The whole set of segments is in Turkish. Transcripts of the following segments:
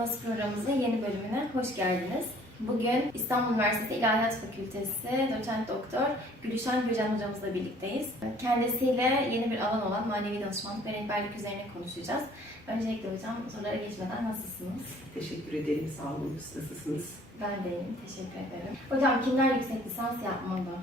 Nasıl programımızın yeni bölümüne hoş geldiniz. Bugün İstanbul Üniversitesi İlahiyat Fakültesi doçent doktor Gülüşen Gürcan hocamızla birlikteyiz. Kendisiyle yeni bir alan olan manevi danışmanlık ve rehberlik üzerine konuşacağız. Öncelikle hocam sorulara geçmeden nasılsınız? Teşekkür ederim. Sağ olun. Nasılsınız? Ben de iyiyim, teşekkür ederim. Hocam kimler yüksek lisans yapmalı?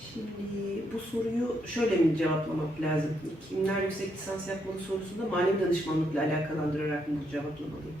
Şimdi bu soruyu şöyle mi cevaplamak lazım? Kimler yüksek lisans yapmalı sorusunda manevi danışmanlıkla alakalandırarak mı cevaplamalıyım?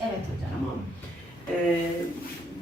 Evet hocam. Tamam. Ee,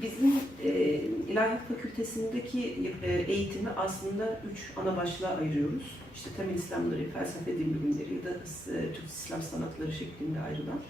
bizim e, İlahiyat Fakültesindeki e, eğitimi aslında üç ana başlığa ayırıyoruz. İşte temel İslamları, felsefe din bilimleri ya da e, Türk İslam sanatları şeklinde ayrılan.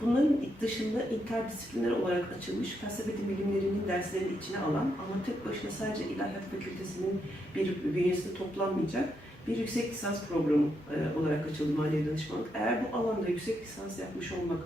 Bunların dışında interdisipliner olarak açılmış felsefe bilimlerinin derslerini içine alan ama tek başına sadece İlahiyat Fakültesinin bir bünyesinde toplanmayacak bir yüksek lisans programı e, olarak açıldı manevi danışmanlık. Eğer bu alanda yüksek lisans yapmış olmak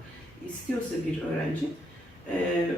istiyorsa bir öğrenci, e,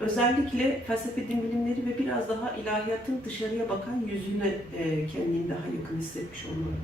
özellikle felsefe din bilimleri ve biraz daha ilahiyatın dışarıya bakan yüzüne e, kendini daha yakın hissetmiş olmalı.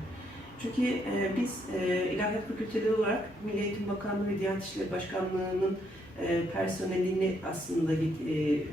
Çünkü e, biz e, ilahiyat fakülteleri olarak Milli Eğitim Bakanlığı ve Diyanet İşleri Başkanlığı'nın e, personelini aslında e,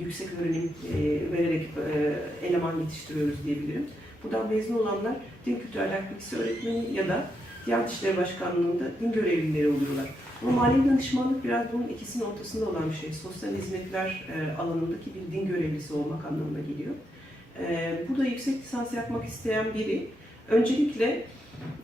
yüksek öğrenim e, vererek e, eleman yetiştiriyoruz diyebilirim. Buradan mezun olanlar din kültürü ahlak bilgisi öğretmeni ya da Diyanet İşleri Başkanlığı'nda din görevlileri oluyorlar. Ama manevi danışmanlık biraz bunun ikisinin ortasında olan bir şey. Sosyal hizmetler e, alanındaki bir din görevlisi olmak anlamına geliyor. E, burada yüksek lisans yapmak isteyen biri öncelikle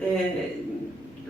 e,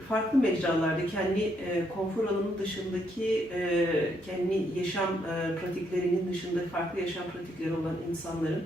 farklı mecralarda kendi e, konfor alanı dışındaki e, kendi yaşam e, pratiklerinin dışında farklı yaşam pratikleri olan insanların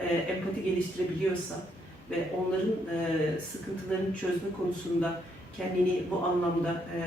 e, empati geliştirebiliyorsa ve onların e, sıkıntılarını çözme konusunda kendini bu anlamda e,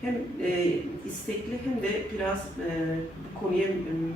hem e, istekli hem de biraz e, bu konuya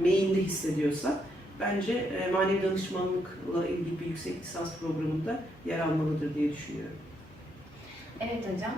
meyilli hissediyorsa bence e, manevi danışmanlıkla ilgili bir yüksek lisans programında yer almalıdır diye düşünüyorum. Evet hocam.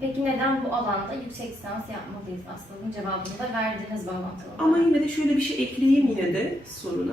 Peki neden bu alanda yüksek lisans yapmalıyız? Aslında bunun cevabını da verdiniz bağlantılı. Ama yine de şöyle bir şey ekleyeyim yine de soruna.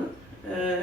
Ee,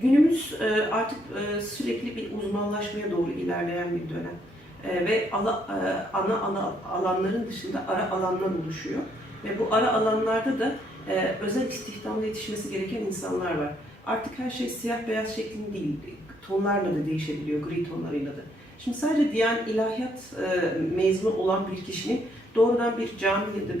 günümüz e, artık e, sürekli bir uzmanlaşmaya doğru ilerleyen bir dönem. E, ve ala, e, ana ana alanların dışında ara alanlar oluşuyor. Ve bu ara alanlarda da e, özel istihdamda yetişmesi gereken insanlar var. Artık her şey siyah beyaz şeklinde değil, tonlarla da değişebiliyor, gri tonlarıyla da. Şimdi sadece diyan ilahiyat e, mezunu olan bir kişinin doğrudan bir cami ya da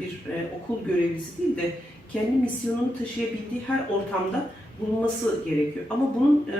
bir e, okul görevlisi değil de kendi misyonunu taşıyabildiği her ortamda bulunması gerekiyor. Ama bunun e,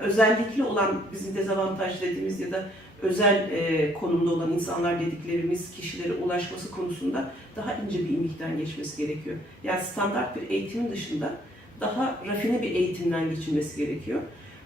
özellikli olan bizim dezavantaj dediğimiz ya da özel e, konumda olan insanlar dediklerimiz kişilere ulaşması konusunda daha ince bir imihten geçmesi gerekiyor. Yani standart bir eğitim dışında daha rafine bir eğitimden geçilmesi gerekiyor.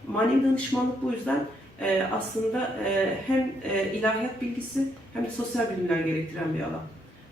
Manevi danışmanlık bu yüzden e, aslında e, hem e, ilahiyat bilgisi hem de sosyal bilimler gerektiren bir alan.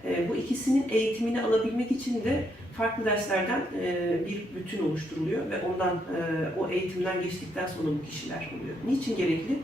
E, bu ikisinin eğitimini alabilmek için de farklı derslerden e, bir bütün oluşturuluyor ve ondan e, o eğitimden geçtikten sonra bu kişiler oluyor. Niçin gerekli?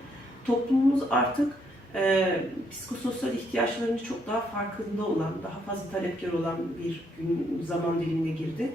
Toplumumuz artık e, psikososyal ihtiyaçlarını çok daha farkında olan, daha fazla talepkar olan bir gün, zaman dilimine girdi.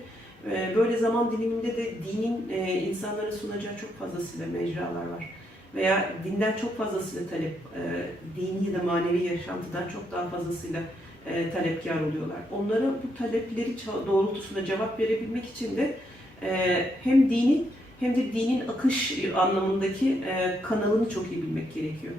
E, böyle zaman diliminde de dinin e, insanlara sunacağı çok fazlasıyla mecralar var. Veya dinden çok fazlasıyla talep, e, dini ya da manevi yaşantıdan çok daha fazlasıyla e, talepkar oluyorlar. Onlara bu talepleri doğrultusunda cevap verebilmek için de e, hem dini hem de dinin akış anlamındaki e, kanalını çok iyi bilmek gerekiyor.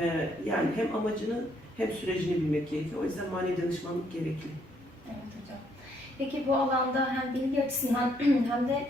E, yani hem amacını hem sürecini bilmek gerekiyor. O yüzden manevi danışmanlık gerekli. Evet hocam. Peki bu alanda hem bilgi açısından hem de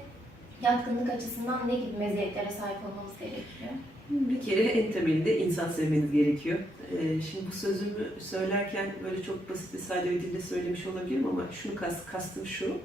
yatkınlık açısından ne gibi meziyetlere sahip olmamız gerekiyor? Bir kere en temelinde insan sevmeniz gerekiyor. Ee, Şimdi bu sözümü söylerken böyle çok basit ve sade bir dille söylemiş olabilirim ama şunu kas- kastım şu.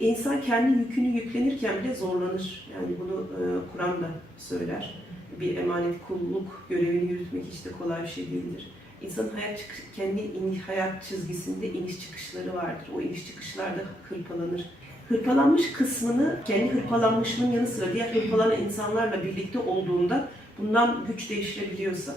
İnsan kendi yükünü yüklenirken bile zorlanır. Yani bunu e, Kur'an da söyler. Bir emanet kulluk görevini yürütmek hiç de kolay bir şey değildir. İnsanın hayat çıkış- kendi iniş, hayat çizgisinde iniş çıkışları vardır. O iniş çıkışlarda hırpalanır. Hırpalanmış kısmını kendi hırpalanmışlığının yanı sıra diğer hırpalanan insanlarla birlikte olduğunda bundan güç devşirebiliyorsa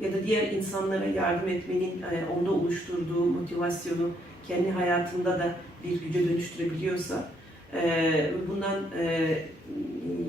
ya da diğer insanlara yardım etmenin e, onda oluşturduğu motivasyonu kendi hayatında da bir güce dönüştürebiliyorsa e, bundan e,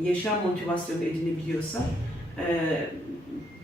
yaşam motivasyonu edinebiliyorsa e,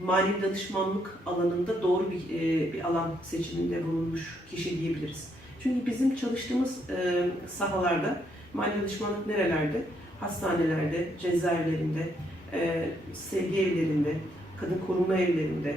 manevi danışmanlık alanında doğru bir, e, bir alan seçiminde bulunmuş kişi diyebiliriz. Çünkü bizim çalıştığımız e, sahalarda manevi danışmanlık nerelerde? Hastanelerde, cezaevlerinde, e, sevgi evlerinde, kadın koruma evlerinde.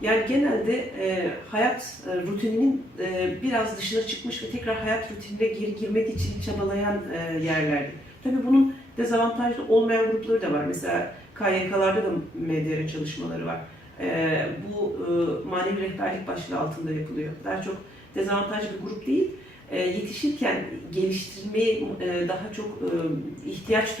Yani genelde e, hayat e, rutininin e, biraz dışına çıkmış ve tekrar hayat rutinine geri girmek için çabalayan e, yerlerdi. Tabii bunun dezavantajlı olmayan grupları da var. Mesela KYK'larda da MDR çalışmaları var. E, bu e, manevi rehberlik başlığı altında yapılıyor. Daha çok dezavantajlı bir grup değil. E, yetişirken geliştirmeye e, daha çok e, ihtiyaç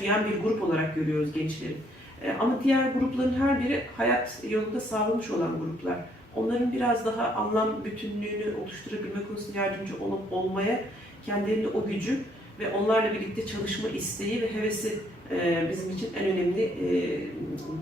duyan bir grup olarak görüyoruz gençleri. E, ama diğer grupların her biri hayat yolunda savrulmuş olan gruplar. Onların biraz daha anlam bütünlüğünü oluşturabilme konusunda yardımcı olup olmaya kendilerinde o gücü ve onlarla birlikte çalışma isteği ve hevesi e, bizim için en önemli e,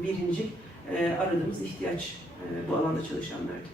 birinci aradığımız ihtiyaç bu alanda çalışanlardı.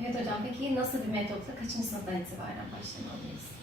Evet hocam peki nasıl bir metotla kaçıncı sınıftan itibaren başlamalıyız?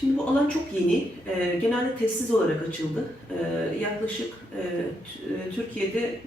Şimdi bu alan çok yeni. E, genelde testsiz olarak açıldı. E, yaklaşık e, e, Türkiye'de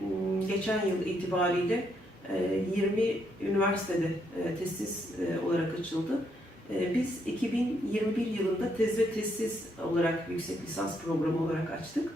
geçen yıl itibariyle e, 20 üniversitede e, testsiz e, olarak açıldı. E, biz 2021 yılında tez ve testsiz olarak yüksek lisans programı olarak açtık.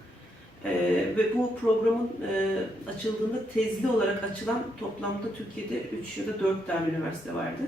E, ve bu programın e, açıldığında tezli olarak açılan toplamda Türkiye'de 3 ya da 4 tane üniversite vardı.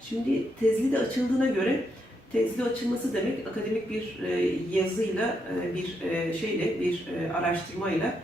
Şimdi tezli de açıldığına göre Tezli açılması demek akademik bir e, yazıyla, e, bir e, şeyle, bir araştırmayla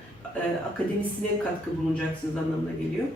akademisine katkı bulunacaksınız anlamına geliyor.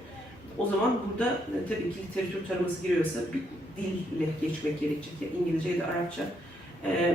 O zaman burada tabii ki literatür taraması giriyorsa bir dille geçmek gerekecek. Yani İngilizce ya da Arapça.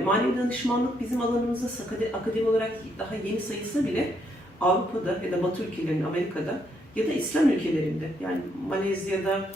Manevi danışmanlık bizim alanımızda akademi olarak daha yeni sayılsa bile Avrupa'da ya da Batı ülkelerinde, Amerika'da ya da İslam ülkelerinde yani Malezya'da,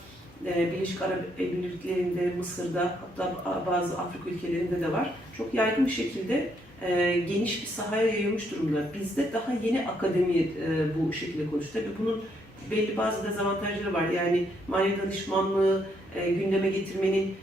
Birleşik Arap Emirlikleri'nde, Mısır'da hatta bazı Afrika ülkelerinde de var. Çok yaygın bir şekilde e, geniş bir sahaya yayılmış durumda. Bizde daha yeni akademi e, bu şekilde konuştu. Tabii bunun belli bazı dezavantajları var. Yani manevi danışmanlığı e, gündeme getirmenin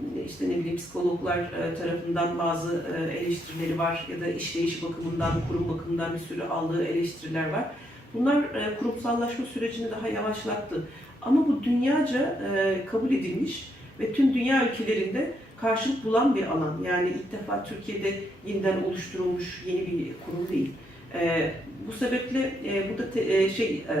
işte ne bileyim psikologlar tarafından bazı eleştirileri var ya da işleyiş bakımından, kurum bakımından bir sürü aldığı eleştiriler var. Bunlar kurumsallaşma sürecini daha yavaşlattı. Ama bu dünyaca e, kabul edilmiş ve tüm dünya ülkelerinde karşılık bulan bir alan. Yani ilk defa Türkiye'de yeniden oluşturulmuş yeni bir kurum değil. E, bu sebeple e, burada te- e, şey e,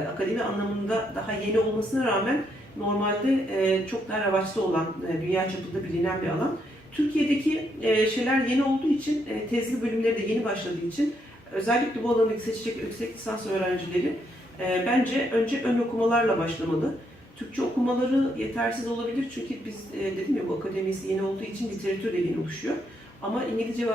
akademi anlamında daha yeni olmasına rağmen normalde e, çok daha revaçta olan, e, dünya çapında bilinen bir alan. Türkiye'deki e, şeyler yeni olduğu için, e, tezli bölümleri de yeni başladığı için özellikle bu alanı seçecek yüksek lisans öğrencileri e, bence önce ön okumalarla başlamalı. Türkçe okumaları yetersiz olabilir çünkü biz e, dedim ya bu akademisi yeni olduğu için literatür de yeni oluşuyor. Ama İngilizce ve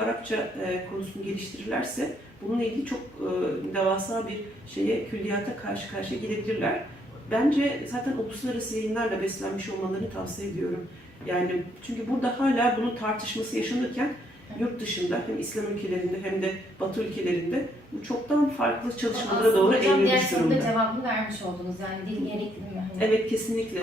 Arapça e, konusunu geliştirirlerse bununla ilgili çok e, devasa bir şeye, külliyata karşı karşıya gelebilirler. Bence zaten uluslararası yayınlarla beslenmiş olmalarını tavsiye ediyorum. Yani çünkü burada hala bunun tartışması yaşanırken yurt dışında hem İslam ülkelerinde hem de Batı ülkelerinde bu çoktan farklı çalışmalara Aslında doğru hocam diğer soruda durumda. cevabını vermiş oldunuz. Yani dil gerekli mi? Hani Evet kesinlikle.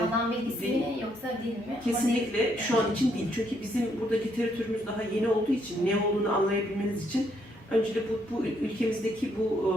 Alan bilgisi Dil- mi yoksa dil mi? Ama Kesinlikle dil- şu an için değil. Çünkü bizim burada literatürümüz daha yeni olduğu için, ne olduğunu anlayabilmeniz için önce de bu, bu ülkemizdeki bu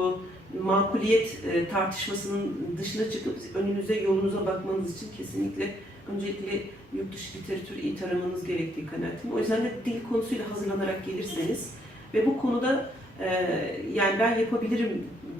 e, makuliyet e, tartışmasının dışına çıkıp önünüze, yolunuza bakmanız için kesinlikle öncelikle yurt dışı literatürü iyi taramanız gerektiği kanaatim. O yüzden de dil konusuyla hazırlanarak gelirseniz ve bu konuda e, yani ben yapabilirim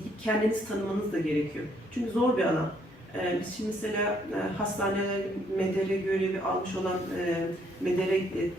deyip kendinizi tanımanız da gerekiyor. Çünkü zor bir alan. Ee, Biz şimdi mesela e, hastaneler MEDER'e görevi almış olan e, MEDER'e e,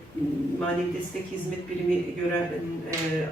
manevi destek hizmet birimi gören e,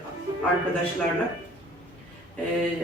arkadaşlarla e,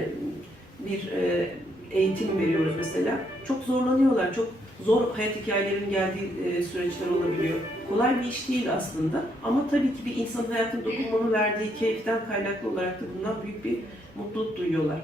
bir e, eğitim veriyoruz mesela. Çok zorlanıyorlar, çok zor hayat hikayelerinin geldiği e, süreçler olabiliyor. Kolay bir iş değil aslında ama tabii ki bir insanın hayatına dokunmanın verdiği keyiften kaynaklı olarak da bundan büyük bir mutluluk duyuyorlar.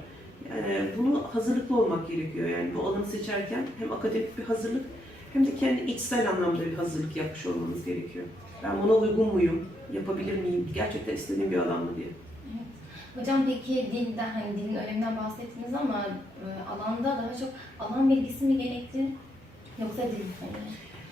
Yani bunu hazırlıklı olmak gerekiyor. Yani bu alanı seçerken hem akademik bir hazırlık hem de kendi içsel anlamda bir hazırlık yapmış olmanız gerekiyor. Ben buna uygun muyum? Yapabilir miyim? Gerçekten istediğim bir alan mı diye. Hocam peki dilde hani dilin öneminden bahsettiniz ama e, alanda daha çok alan bilgisi mi gerekli yoksa mi? Hani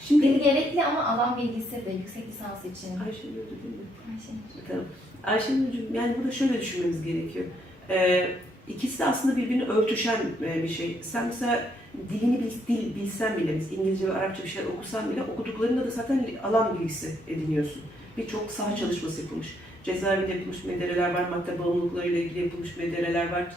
Şimdi dil gerekli ama alan bilgisi de yüksek lisans için. Ayşe öyle değil mi? Ayşe. Tamam. Ayşenur'cum yani burada şöyle düşünmemiz gerekiyor. Ee, ikisi de aslında birbirini örtüşen e, bir şey. Sen mesela dilini bil, dil bilsen bile, biz İngilizce ve Arapça bir şeyler okusan bile okuduklarında da zaten alan bilgisi ediniyorsun. Birçok saha çalışması yapılmış. Cezaevinde yapılmış medreseler var, madde bağımlılıklarıyla ilgili yapılmış medreseler var,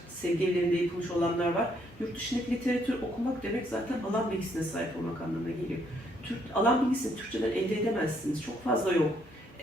sevgi evlerinde yapılmış olanlar var. Yurt dışındaki literatür okumak demek zaten alan bilgisine sahip olmak anlamına geliyor. Türk, alan bilgisini Türkçeden elde edemezsiniz. Çok fazla yok.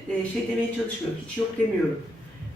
Ee, şey demeye çalışmıyorum, hiç yok demiyorum.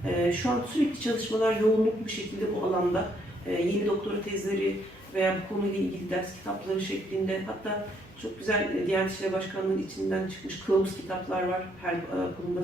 Ee, şu an sürekli çalışmalar yoğunluklu bir şekilde bu alanda. Ee, yeni doktora tezleri veya bu konuyla ilgili ders kitapları şeklinde hatta çok güzel e, Diyanet İşleri Başkanlığı'nın içinden çıkmış kılavuz kitaplar var her e, kurum.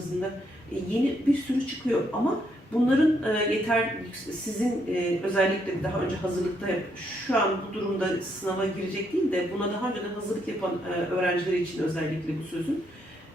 E, yeni bir sürü çıkıyor ama bunların e, yeter sizin e, özellikle daha önce hazırlıkta şu an bu durumda sınava girecek değil de buna daha önceden hazırlık yapan e, öğrenciler için özellikle bu sözün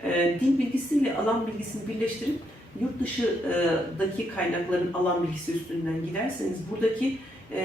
e, dil bilgisiyle alan bilgisini birleştirip yurt dışındaki kaynakların alan bilgisi üstünden giderseniz buradaki e,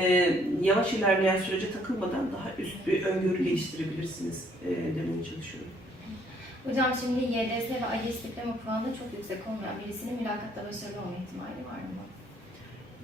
yavaş ilerleyen sürece takılmadan daha üst bir öngörü geliştirebilirsiniz e, demeye çalışıyorum. Hocam şimdi YDS ve IELTS diploma puanı çok yüksek olmayan birisinin mülakatta başarılı olma ihtimali var mı?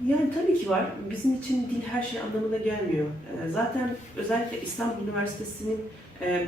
Yani tabii ki var. Bizim için dil her şey anlamına gelmiyor. Ee, Zaten özellikle İstanbul Üniversitesi'nin e, e,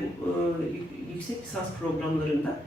yüksek lisans programlarında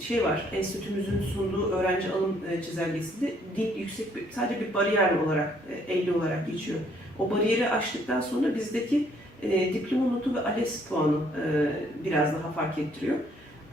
şey var, enstitümüzün sunduğu öğrenci alım e, çizelgesinde dil yüksek bir, sadece bir bariyer olarak, e, 50 olarak geçiyor. O bariyeri aştıktan sonra bizdeki e, diploma notu ve ALES puanı e, biraz daha fark ettiriyor.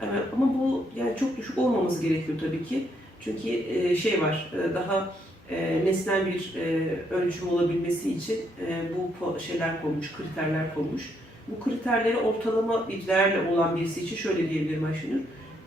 E, ama bu yani çok düşük olmaması gerekiyor tabii ki. Çünkü e, şey var, e, daha e, nesnel bir e, ölçüm olabilmesi için e, bu şeyler konmuş, kriterler konmuş. Bu kriterleri ortalama bir değerle olan birisi için şöyle diyebilirim Ayşenur.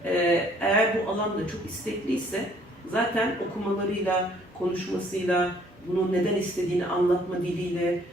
E, eğer bu alanda çok istekliyse zaten okumalarıyla, konuşmasıyla, bunu neden istediğini anlatma diliyle,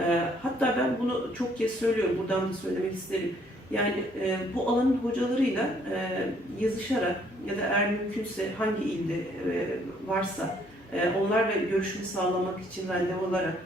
e, hatta ben bunu çok kez söylüyorum, buradan da söylemek isterim. Yani e, bu alanın hocalarıyla e, yazışarak ya da eğer mümkünse hangi ilde e, varsa ee, Onlarla görüşme sağlamak için randevu olarak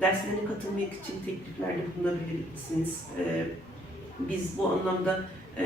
derslerine katılmak için tekliflerde bulunabilirsiniz. Ee, Biz bu anlamda e,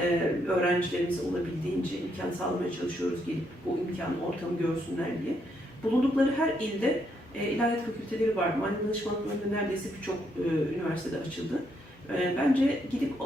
öğrencilerimize olabildiğince imkan sağlamaya çalışıyoruz gelip bu imkanı, ortamı görsünler diye. Bulundukları her ilde e, ilahiyat fakülteleri var. Manevi danışmanlıklarında neredeyse birçok e, üniversitede açıldı. Bence gidip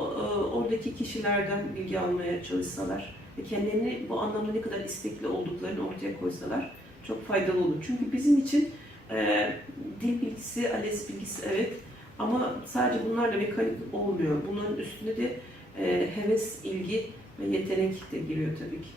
oradaki kişilerden bilgi almaya çalışsalar ve kendilerini bu anlamda ne kadar istekli olduklarını ortaya koysalar çok faydalı olur. Çünkü bizim için e, dil bilgisi, ALES bilgisi evet ama sadece bunlarla mekanik olmuyor. Bunların üstüne de e, heves, ilgi ve yetenek de giriyor tabii ki.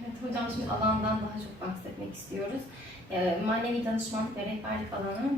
Evet hocam şimdi alandan daha çok bahsetmek istiyoruz. Ee, manevi danışmanlık ve rehberlik alanı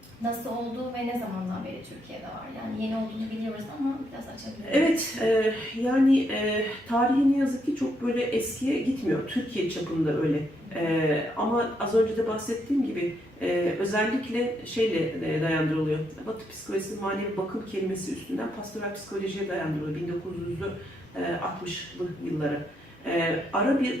nasıl oldu ve ne zamandan beri Türkiye'de var? Yani yeni olduğunu biliyoruz ama biraz açabilir Evet, e, yani e, tarihi ne yazık ki çok böyle eskiye gitmiyor. Türkiye çapında öyle. E, ama az önce de bahsettiğim gibi e, özellikle şeyle e, dayandırılıyor. Batı psikolojisi manevi bakım kelimesi üstünden pastoral psikolojiye dayandırılıyor 1960'lı e, 60'lı yıllara. E, ara bir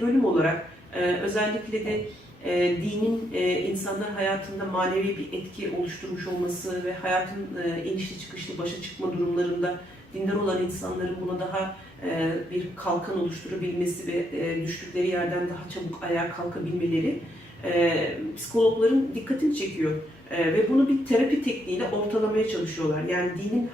bölüm olarak e, özellikle de e, dinin e, insanlar hayatında manevi bir etki oluşturmuş olması ve hayatın e, inişli çıkışlı başa çıkma durumlarında dindar olan insanların buna daha e, bir kalkan oluşturabilmesi ve e, düştükleri yerden daha çabuk ayağa kalkabilmeleri e, psikologların dikkatini çekiyor. E, ve bunu bir terapi tekniğiyle ortalamaya çalışıyorlar. Yani dinin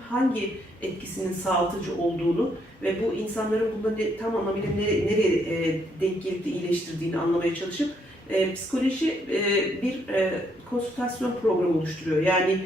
hangi etkisinin sağaltıcı olduğunu ve bu insanların bunda tam anlamıyla nereye, nereye e, denk gelip de iyileştirdiğini anlamaya çalışıp e, psikoloji e, bir e, konsültasyon programı oluşturuyor. Yani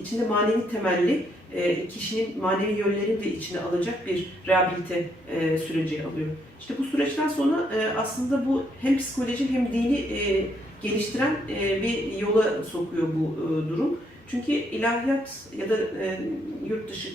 içinde manevi temelli e, kişinin manevi yönlerini de içine alacak bir rehabilite e, süreci alıyor. İşte bu süreçten sonra e, aslında bu hem psikoloji hem dini e, geliştiren e, bir yola sokuyor bu e, durum. Çünkü ilahiyat ya da e, yurt dışı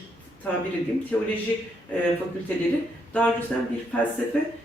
tabir edeyim teoloji e, fakülteleri daha önceden bir felsefe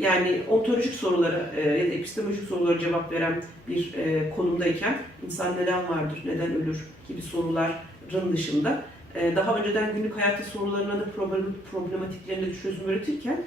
yani ontolojik sorulara e, ya da epistemolojik sorulara cevap veren bir e, konumdayken insan neden vardır, neden ölür gibi soruların dışında e, daha önceden günlük hayatı sorularına da problem- problematiklerine de çözüm üretirken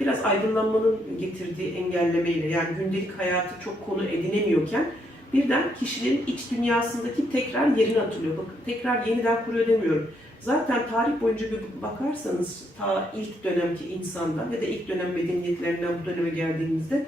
biraz aydınlanmanın getirdiği engellemeyle yani gündelik hayatı çok konu edinemiyorken birden kişinin iç dünyasındaki tekrar yerini hatırlıyor. Bakın tekrar yeniden kuruyor demiyorum. Zaten tarih boyunca bir bakarsanız ta ilk dönemki insandan ya da ilk dönem medeniyetlerinden bu döneme geldiğimizde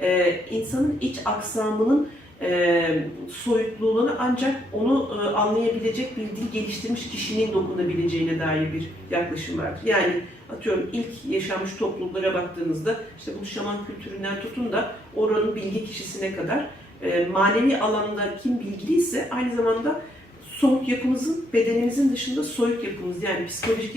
e, insanın iç aksamının e, soyutluğunu ancak onu e, anlayabilecek bir dil geliştirmiş kişinin dokunabileceğine dair bir yaklaşım vardır. Yani atıyorum ilk yaşanmış topluluklara baktığınızda işte bu şaman kültüründen tutun da oranın bilgi kişisine kadar e, manevi alanda kim bilgiliyse aynı zamanda somut yapımızın bedenimizin dışında soyut yapımız yani psikolojik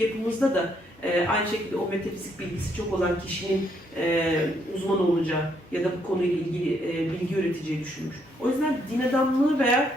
yapımızda da e, aynı şekilde o metafizik bilgisi çok olan kişinin e, uzman olacağı ya da bu konuyla ilgili bilgi üreteceği düşünmüş. O yüzden din adamlığı veya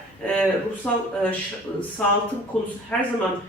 ruhsal e, konusu her zaman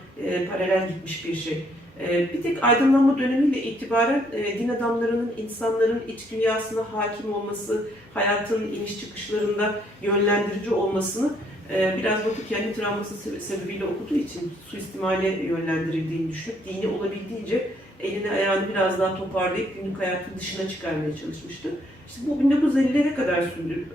paralel gitmiş bir şey. E, bir tek aydınlanma dönemiyle itibaren e, din adamlarının insanların iç dünyasına hakim olması, hayatın iniş çıkışlarında yönlendirici olmasını e, biraz Batı kendi travması sebe- sebebiyle okuduğu için suistimale yönlendirildiğini düşünüp dini olabildiğince elini ayağını biraz daha toparlayıp günlük hayatın dışına çıkarmaya çalışmıştı. İşte bu 1950'lere kadar sürdü.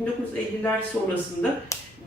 1950'ler sonrasında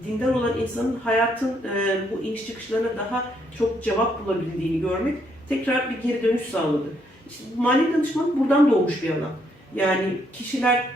dindar olan insanın hayatın e, bu iniş çıkışlarına daha çok cevap bulabildiğini görmek tekrar bir geri dönüş sağladı. İşte manevi danışmanlık buradan doğmuş bir alan. Yani kişiler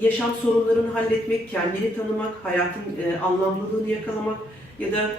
yaşam sorunlarını halletmek, kendini tanımak, hayatın e, anlamlılığını yakalamak ya da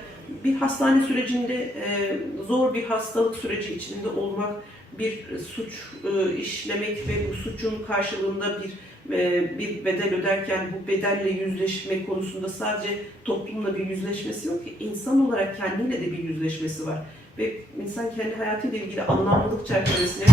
bir hastane sürecinde e, zor bir hastalık süreci içinde olmak, bir suç e, işlemek ve bu suçun karşılığında bir e, bir bedel öderken bu bedelle yüzleşme konusunda sadece toplumla bir yüzleşmesi yok ki insan olarak kendiyle de bir yüzleşmesi var. Ve insan kendi hayatıyla ilgili anlamlılık çerçevesinde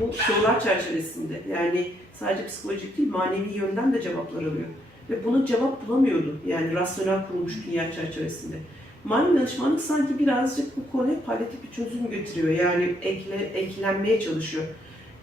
bu sorular çerçevesinde yani sadece psikolojik değil manevi yönden de cevaplar alıyor. Ve buna cevap bulamıyordu yani rasyonel kurulmuş dünya çerçevesinde. Manevi danışmanlık sanki birazcık bu konuya palyatif bir çözüm getiriyor. Yani ekle, eklenmeye çalışıyor.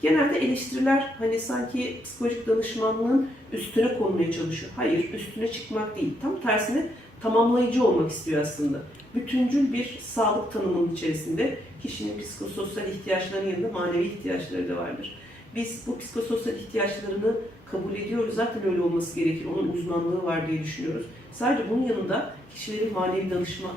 Genelde eleştiriler hani sanki psikolojik danışmanlığın üstüne konmaya çalışıyor. Hayır, üstüne çıkmak değil. Tam tersine tamamlayıcı olmak istiyor aslında. Bütüncül bir sağlık tanımının içerisinde kişinin psikososyal ihtiyaçlarının yanında manevi ihtiyaçları da vardır. Biz bu psikososyal ihtiyaçlarını kabul ediyoruz. Zaten öyle olması gerekir. Onun uzmanlığı var diye düşünüyoruz. Sadece bunun yanında kişilerin manevi danışma,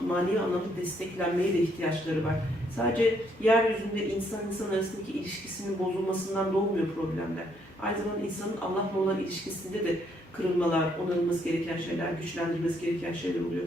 manevi anlamda desteklenmeye de ihtiyaçları var. Sadece yeryüzünde insan insan arasındaki ilişkisinin bozulmasından doğmuyor problemler. Aynı zamanda insanın Allah'la olan ilişkisinde de kırılmalar, onarılması gereken şeyler, güçlendirilmesi gereken şeyler oluyor.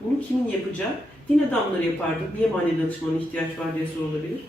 Bunu kimin yapacağı? Din adamları yapardı. Niye manevi danışmana ihtiyaç var diye sorulabilir.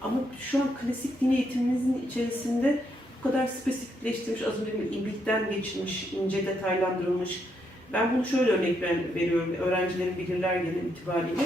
Ama şu an klasik din eğitimimizin içerisinde bu kadar spesifikleştirilmiş, az önce ibrikten geçilmiş, ince detaylandırılmış. Ben bunu şöyle örnek ver- veriyorum, öğrencilerin bilirler genel itibariyle.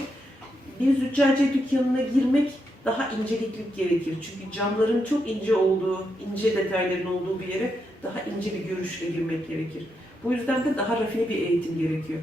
Bir züccaciye dükkanına girmek daha incelikli gerekir. Çünkü camların çok ince olduğu, ince detayların olduğu bir yere daha ince bir görüşle girmek gerekir. Bu yüzden de daha rafine bir eğitim gerekiyor.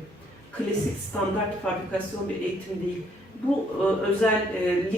Klasik, standart fabrikasyon bir eğitim değil. Bu e, özellikli,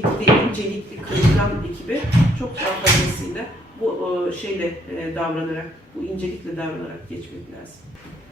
incelikli, kırılgan ekibi çok daha fazlasıyla bu e, şeyle e, davranarak, bu incelikle davranarak geçmek lazım.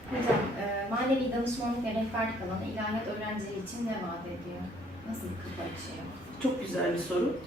Hocam, e, manevi danışmanlık ve rehberlik alanı ilahiyat öğrencileri için ne vaat ediyor? Nasıl bir kapı açıyor? Çok güzel bir soru.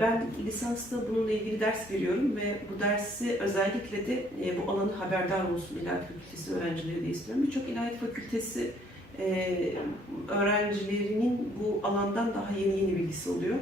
Ben lisansta bununla ilgili ders veriyorum ve bu dersi özellikle de bu alanı haberdar olsun İlahiyat Fakültesi öğrencileri de istiyorum. Birçok İlahiyat Fakültesi e, öğrencilerinin bu alandan daha yeni yeni bilgisi oluyor.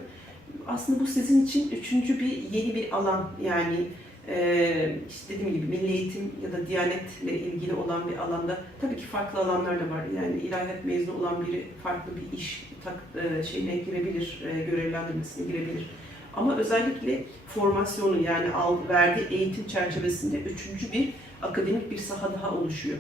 Aslında bu sizin için üçüncü bir yeni bir alan yani e, işte dediğim gibi milli eğitim ya da diyanetle ilgili olan bir alanda tabii ki farklı alanlar da var. Yani ilahiyat mezunu olan biri farklı bir iş tak, e, şeyine girebilir, e, görevlendirmesine girebilir. Ama özellikle formasyonu yani al, verdiği eğitim çerçevesinde üçüncü bir akademik bir saha daha oluşuyor.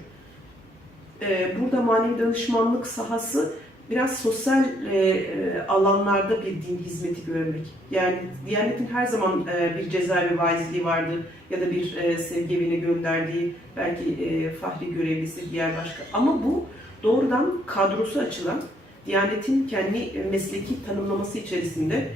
E, burada manevi danışmanlık sahası biraz sosyal e, e, alanlarda bir din hizmeti görmek. Yani Diyanet'in her zaman e, bir cezaevi vaizliği vardı ya da bir sevgi evine gönderdiği belki fahri görevlisi diğer başka. Ama bu doğrudan kadrosu açılan Diyanet'in kendi mesleki tanımlaması içerisinde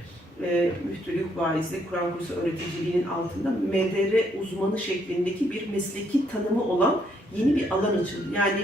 e, müftülük, vaizlik, Kur'an kursu öğreticiliğinin altında MDR uzmanı şeklindeki bir mesleki tanımı olan yeni bir alan açıldı. Yani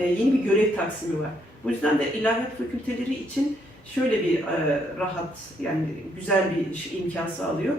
yeni bir görev taksimi var. Bu yüzden de ilahiyat fakülteleri için şöyle bir e, rahat, yani güzel bir imkan sağlıyor.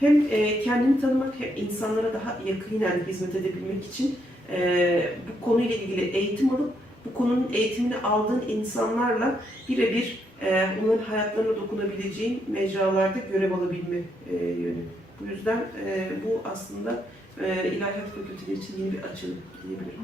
Hem e, kendini tanımak hem insanlara daha yakinen hizmet edebilmek için e, bu konuyla ilgili eğitim alıp bu konunun eğitimini aldığın insanlarla birebir e, onların hayatlarına dokunabileceğin mecralarda görev alabilme e, yönü. Bu yüzden e, bu aslında e, ilahiyat fakülteleri için yeni bir açılım diyebilirim.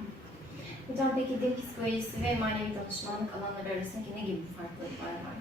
Hocam peki din psikolojisi ve manevi danışmanlık alanları arasındaki ne gibi farklılıklar var?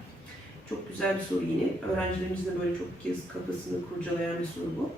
Çok güzel bir soru yine. Öğrencilerimizin de böyle çok kez kafasını kurcalayan bir soru bu.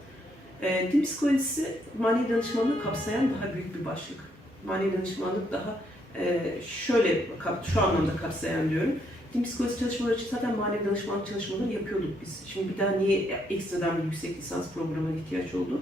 E, din psikolojisi manevi danışmanlığı kapsayan daha büyük bir başlık. Manevi danışmanlık daha e, şöyle şu anlamda kapsayan diyorum. Din psikolojisi çalışmaları için zaten manevi danışmanlık çalışmaları yapıyorduk biz. Şimdi bir daha niye ekstradan bir yüksek lisans programına ihtiyaç oldu?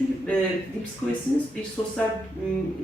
Çünkü e, din psikolojisinin bir sosyal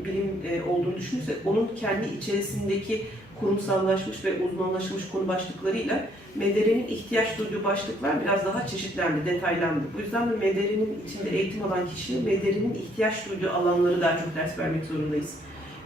bilim e, olduğunu düşünürsek onun kendi içerisindeki kurumsallaşmış ve uzmanlaşmış konu başlıklarıyla MDR'nin ihtiyaç duyduğu başlıklar biraz daha çeşitlendi, detaylandı. Bu yüzden de MDR'nin içinde eğitim alan kişi MDR'nin ihtiyaç duyduğu alanları daha çok ders vermek zorundayız.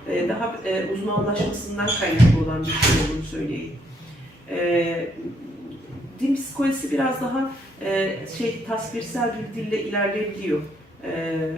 Ee, Daha e, uzmanlaşmasından kaynaklı olan bir şey olduğunu söyleyeyim. Ee, Din psikolojisi biraz daha e, şey tasvirsel bir dille ilerleyebiliyor. Ee,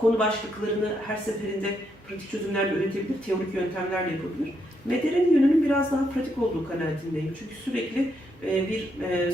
Konu başlıklarını her seferinde pratik çözümlerle üretebilir, teorik yöntemlerle yapabilir. Medere'nin yönünün biraz daha pratik olduğu kanaatindeyim. Çünkü sürekli e, bir e,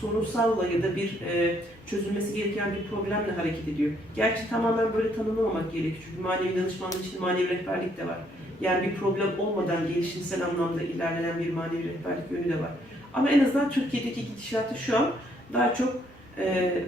sorunsalla ya da bir e, çözülmesi gereken bir problemle hareket ediyor. Gerçi tamamen böyle tanımlamamak gerekiyor. Çünkü manevi danışmanlık için manevi rehberlik de var. Yani bir problem olmadan gelişimsel anlamda ilerlenen bir manevi rehberlik yönü de var. Ama en azından Türkiye'deki gidişatı şu an daha çok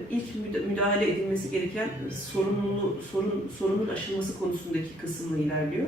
ilk müda- müdahale edilmesi gereken sorunlu, sorun, sorunun aşılması konusundaki kısımla ilerliyor.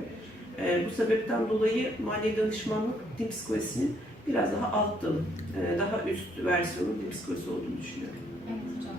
E, bu sebepten dolayı manevi danışmanlık din psikolojisinin biraz daha alt dalı, e, daha üst versiyonu din psikolojisi olduğunu düşünüyorum. Evet hocam.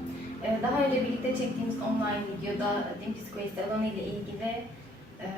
Ee, Daha önce birlikte çektiğimiz online videoda din psikolojisi alanı ile ilgili e,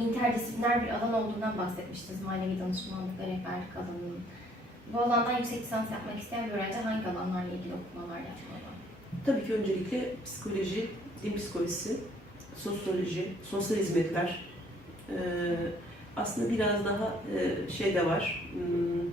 interdisipliner bir alan olduğundan bahsetmiştiniz manevi danışmanlık ve rehberlik alanının. Bu alandan yüksek lisans yapmak isteyen bir öğrenci hangi alanlarla ilgili okumalar yapmalı? Tabii ki öncelikle psikoloji, din psikolojisi, sosyoloji, sosyal hizmetler, e, aslında biraz daha e, şey de var, hmm,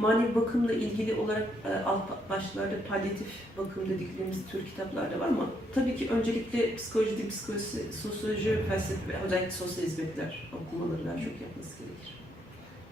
manevi bakımla ilgili olarak e, alt başlıklarda palyatif bakım dediklerimiz tür kitaplarda var ama tabii ki öncelikle psikoloji, din psikolojisi, sosyoloji, felsefe özellikle sosyal hizmetler okumaları daha çok yapması gerekir.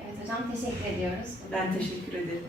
Evet hocam teşekkür ediyoruz. Ben teşekkür ederim.